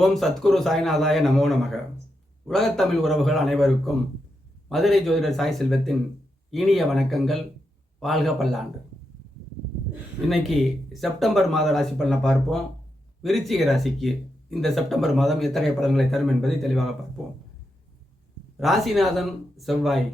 ஓம் சத்குரு சாய்நாதாய நமோ நமக. உலகத்தமிழ் உறவுகள் அனைவருக்கும் மதுரை ஜோதிடர் சாய் செல்வத்தின் இனிய வணக்கங்கள். வாழ்க பல்லாண்டு. இன்னைக்கு செப்டம்பர் மாத ராசி பலனை பார்ப்போம். விருச்சிக ராசிக்கு இந்த செப்டம்பர் மாதம் எத்தகைய பலன்களை தரும் என்பதை தெளிவாக பார்ப்போம். ராசிநாதன் செவ்வாய்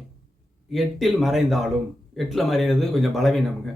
எட்டில் மறைந்தாலும் எட்டில் மறைகிறது கொஞ்சம் பலவீனமுங்க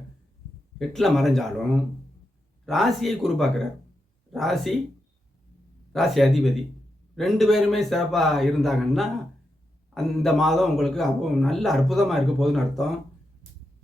எட்டில் மறைஞ்சாலும் ராசியை குறிப்பாக்குறார் ராசி ராசி அதிபதி. ரெண்டு பேருமே சிறப்பாக இருந்தாங்கன்னா அந்த மாதம் உங்களுக்கு அப்போ நல்ல அற்புதமாக இருக்க போகுதுன்னு அர்த்தம்.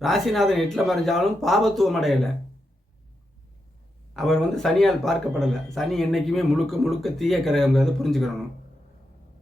ராசிநாதன் எட்டில் மறைஞ்சாலும் பாபத்துவம் அடையலை. அவர் வந்து சனியால் பார்க்கப்படலை. சனி என்றைக்குமே முழுக்க முழுக்க தீய கிரகங்கிறத புரிஞ்சுக்கிறணும்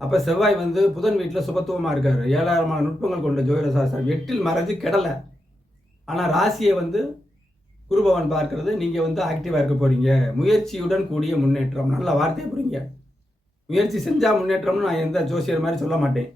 அப்போ செவ்வாய் வந்து புதன் வீட்டில் சுபத்துவமாக இருக்கார். ஏழாயிரமான நுட்பங்கள் கொண்ட ஜோதிட சாஸ்திரம் எட்டில் மறைஞ்சு கெடலை. ஆனால் ராசியை வந்து குருபவன் பார்க்கறது நீங்கள் வந்து ஆக்டிவாக இருக்க போகிறீங்க முயற்சியுடன் கூடிய முன்னேற்றம். நல்ல வார்த்தையை புரிங்க. முயற்சி செஞ்சால் முன்னேற்றம்னு நான் எந்த ஜோசியர் மாதிரி சொல்ல மாட்டேன்.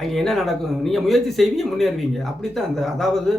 அங்கே என்ன நடக்கும்? நீங்கள் முயற்சி செய்வீங்க முன்னேறுவீங்க. அப்படித்தான் அந்த அதாவது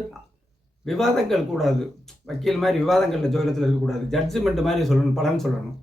விவாதங்கள் கூடாது. வக்கீல் மாதிரி விவாதங்களில் ஜோதிடத்தில் இருக்கக்கூடாது. ஜட்ஜ்மெண்ட் மாதிரி சொல்லணும் பலன் சொல்லணும்.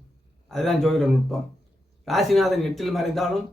அதுதான் ஜோதிட நுட்பம். ராசிநாதன் எட்டில் மறைந்தாலும்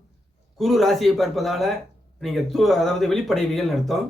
குரு ராசியை பார்ப்பதால் நீங்கள் தூ அதாவது வெளிப்படைவீங்கன்னு அர்த்தம்.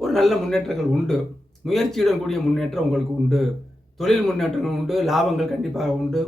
ஒரு நல்ல முன்னேற்றங்கள் உண்டு. முயற்சியுடன் கூடிய முன்னேற்றம் உங்களுக்கு உண்டு. தொழில் முன்னேற்றங்கள் உண்டு லாபங்கள் கண்டிப்பாக உண்டு.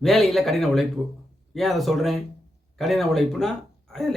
வேலையில் கடின உழைப்பு. ஏன் அதை சொல்கிறேன் கடின உழைப்புனா அதில்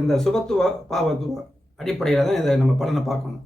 இந்த சுபத்துவ பாவத்துவ அடிப்படையில் தான் இதை நம்ம பலனை பார்க்கணும்.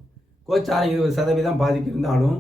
கோச்சாரம் இருபது சதவீதம் பாதிக்கு இருந்தாலும்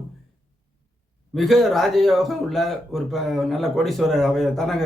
மிக ராஜயோகம் உள்ள ஒரு ப நல்ல கோடீஸ்வரர் அவை தனக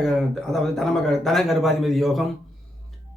அதாவது தனமக தனகர்பாதிபதி யோகம்.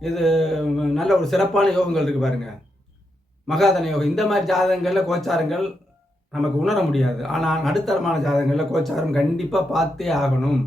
இது நல்ல ஒரு சிறப்பான யோகங்கள் இருக்குது பாருங்கள் மகாதன யோகம் இந்த மாதிரி ஜாதகங்களில் கோச்சாரங்கள் நமக்கு உணர முடியாது. ஆனால் நடுத்தரமான ஜாதகங்களில் கோச்சாரம் கண்டிப்பாக பார்த்தே ஆகணும்.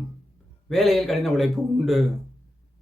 வேலையில் கடின உழைப்பு உண்டு.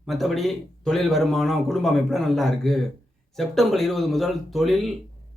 மற்றபடி தொழில் வருமானம் குடும்ப அமைப்பில் நல்லா இருக்குது செப்டம்பர் இருபது முதல் தொழில்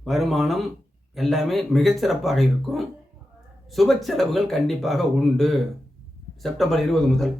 வருமானம் எல்லாமே மிகச்சிறப்பாக இருக்கும். சுப செலவுகள் கண்டிப்பாக உண்டு. செப்டம்பர் இருபது முதல்.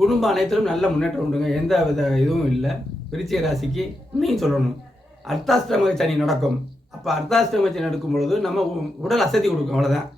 குடும்ப அனைத்திலும் நல்ல முன்னேற்றம் உண்டுங்க. எந்த வித இதுவும் இல்லை. விருச்சிக ராசிக்கு இன்னும் சொல்லணும். அர்த்தாஷ்டம சனி நடக்கும். அப்போ அர்த்தாஷ்டம சனி நடக்கும் பொழுது நம்ம உ- உடல் அசதி கொடுக்கும் அவ்வளோதான்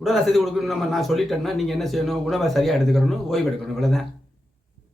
உடல் அசதி கொடுக்கணும் நம்ம நான் சொல்லிட்டேன்னா நீங்கள் என்ன செய்யணும்? உணவை சரியாக எடுத்துக்கணும் ஓய்வு எடுக்கணும் இவ்வளோதான்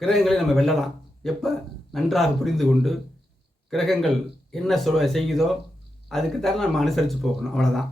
கிரகங்களை நம்ம வெல்லலாம். எப்போ? நன்றாக புரிந்து கொண்டு கிரகங்கள் என்ன சொல் செய்யுதோ அதுக்கு தான் நம்ம அனுசரித்து போகணும் அவ்வளோதான்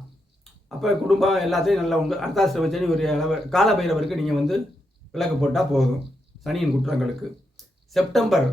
அப்போ குடும்பம் எல்லாத்தையும் நல்லா உண்டு அர்த்தாஷ்டம சனி ஒரு அளவு காலபைரவருக்கு நீங்கள் வந்து விளக்கு போட்டால் போதும் சனியின் குற்றங்களுக்கு. செப்டம்பர்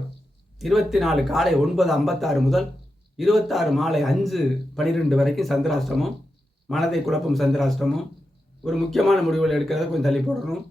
இருபத்தி நாலு காலை ஒன்பது ஐம்பத்தாறு முதல் இருபத்தாறு மாலை அஞ்சு பன்னிரெண்டு வரைக்கும் சந்திராஷ்டமம் மனதை குழப்பும் சந்திராஷ்டமம் ஒரு முக்கியமான முடிவுகள் எடுக்கிறத கொஞ்சம் தள்ளி போடணும்.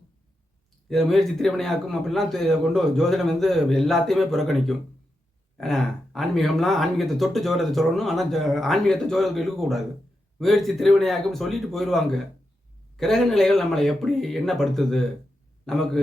இதில் முயற்சி திருவினையாக்கும் அப்படிலாம் கொண்டு ஜோதிடம் வந்து எல்லாத்தையுமே புறக்கணிக்கும். ஏன்னா ஆன்மீகம்லாம் ஆன்மீகத்தை தொட்டு ஜோதிடத்தை சொல்லணும் ஆனால் ஆன்மீகத்தை ஜோதிடத்தை இழுக்கக்கூடாது. முயற்சி திருவினையாக்கும் சொல்லிட்டு போயிடுவாங்க. கிரக நிலைகள் நம்மளை எப்படி என்னப்படுத்துது நமக்கு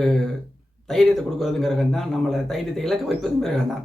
தைரியத்தை கொடுக்கறதும் கிரகம் தான் நம்மளை தைரியத்தை இலக்க வைப்பதும் கிரகம் தான்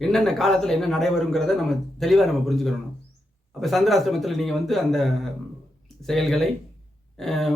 என்னென்ன காலத்தில் என்ன நடைபெறுங்கிறத நம்ம தெளிவாக நம்ம புரிஞ்சுக்கணும். அப்போ சந்திராசிரமத்தில் நீங்கள் வந்து அந்த செயல்களை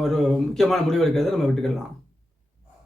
ஒரு முக்கியமான முடிவு எடுக்கிறத நம்ம விட்டுக்கலாம்.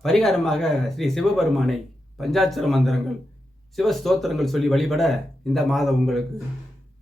பரிகாரமாக ஸ்ரீ சிவபெருமானை பஞ்சாட்சர மந்திரங்கள் சிவ ஸ்தோத்திரங்கள் சொல்லி வழிபட இந்த மாதம் உங்களுக்கு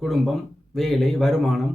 குடும்பம் வேலை வருமானம்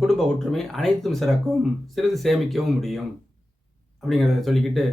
குடும்ப ஒற்றுமை அனைத்தும் சிறக்கும். சிறிது சேமிக்கவும் முடியும். அப்படிங்கிறத சொல்லிக்கிட்டு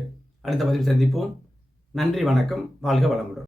அடுத்த பதிவு சந்திப்போம். நன்றி வணக்கம். வாழ்க வளமுடன்.